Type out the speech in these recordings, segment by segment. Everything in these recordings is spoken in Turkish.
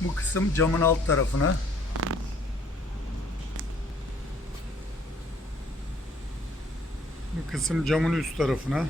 Bu kısım camın alt tarafına. Bu kısım camın üst tarafına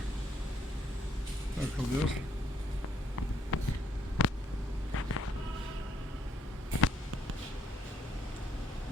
takılıyor.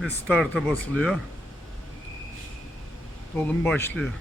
Ve start'a basılıyor. Dolum başlıyor.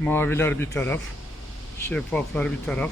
Maviler bir taraf, şeffaflar bir taraf.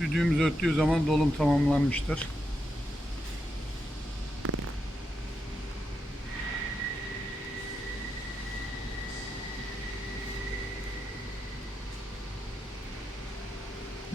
Düdüğümüz öttüğü zaman dolum tamamlanmıştır.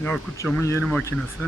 Yakut Cam'ın yeni makinesi.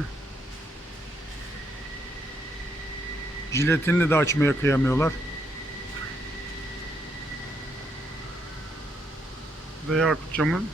Jiletinle de açmaya kıyamıyorlar. Bu da Yakut Cam'ın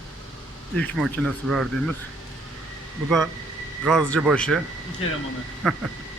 ilk makinesi verdiğimiz. Bu da gazcı başı. İki elemanı.